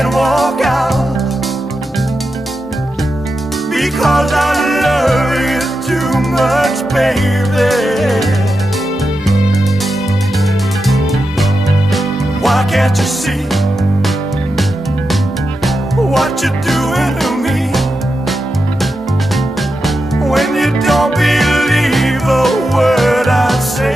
and walk out because I love you too much, baby. Why can't you see what you do?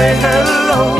Say hello,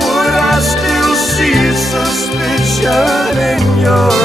would I still see suspicion in your